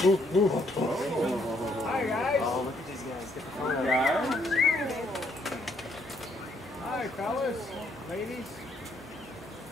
Hi, guys. Oh, look at these guys. Get the phone. Guys. Hi, fellas, ladies.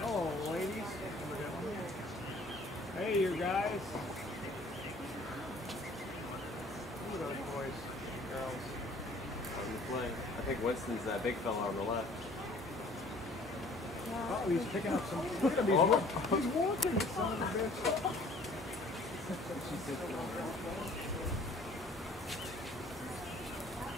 Hello, ladies. Hey, you guys. Look at those boys, girls. On the play. I think Winston's that big fella on the left. Oh, he's picking up some. Look at him. He's, wa- he's walking. Son of a bitch. That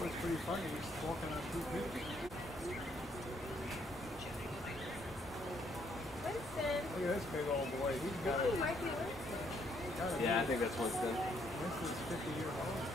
was pretty funny. He's walking on two feet. Winston. Look at this big old boy. He's got it. Yeah, I think that's Winston. Winston's 50 years old.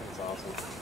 That's awesome.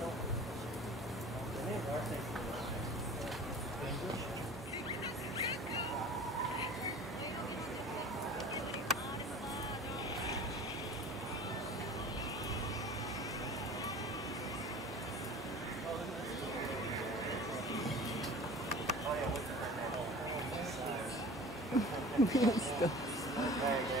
見ました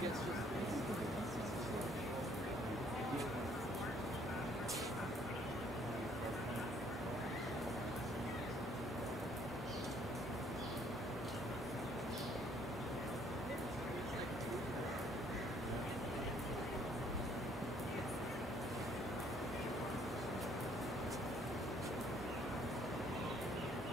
Guess just.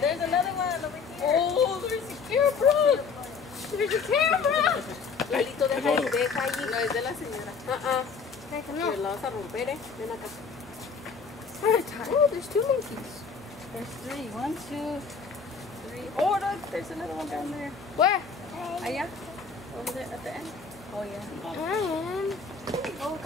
There's another one over here. Oh, there's a camera. There's a camera. Listo, deja allí. No, es de la señora. Uh-uh. Vas a romper, eh. Ven acá. Oh, there's two monkeys. There's three. One, two, three. Oh, look, there's another one down there. Where? Allá. Over there at the end. Oh, yeah. And... Oh,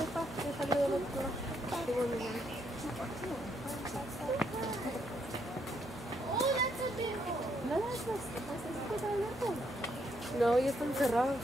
no, ya están cerrados.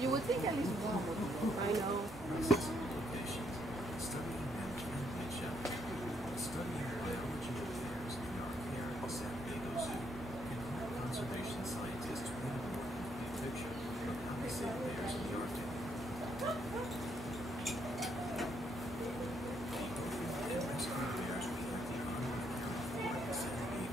You would think at least one. I know.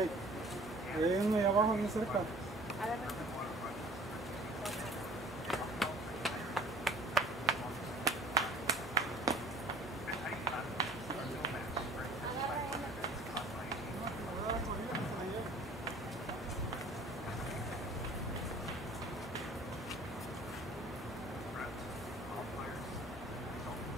Ahí uno allá abajo, bien cerca.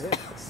Score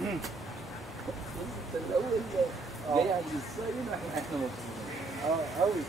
انت الأول جاي على الصين وإحنا إحنا مبسوطين آه قوي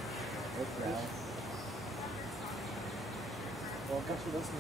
هو كانش الاسم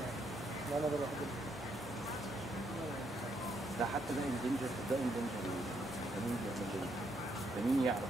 يعني أنا بروح ده حتى ده اندنجر ده اندنجر فمين بيعمل فمين يعرف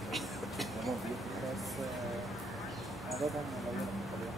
زمان بيقول بس عددهم قليله من الطبيعه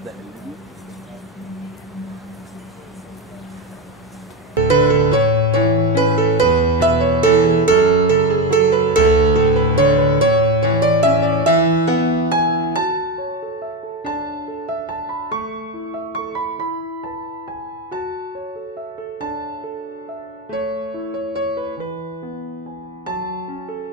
الطبيعة تصدق اللي دي